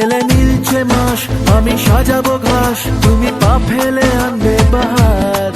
এলে নীলছে মাস, আমি সাজাবো ঘাস, তুমি পা ফেলে আনবে বাহার।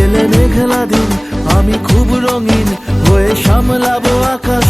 এলে মেঘলা দিন, আমি খুব রঙিন হয়ে সামলাবো আকাশ।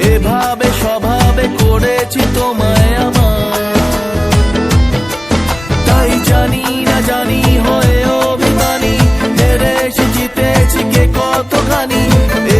এভাবে স্বভাবে করেছি তোমায় আমার। তাই জানি না, জানি হয়ে অভিমানী, হেরেছি, জিতেছি কে কতখানি।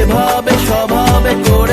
এভাবে স্বভাবে করে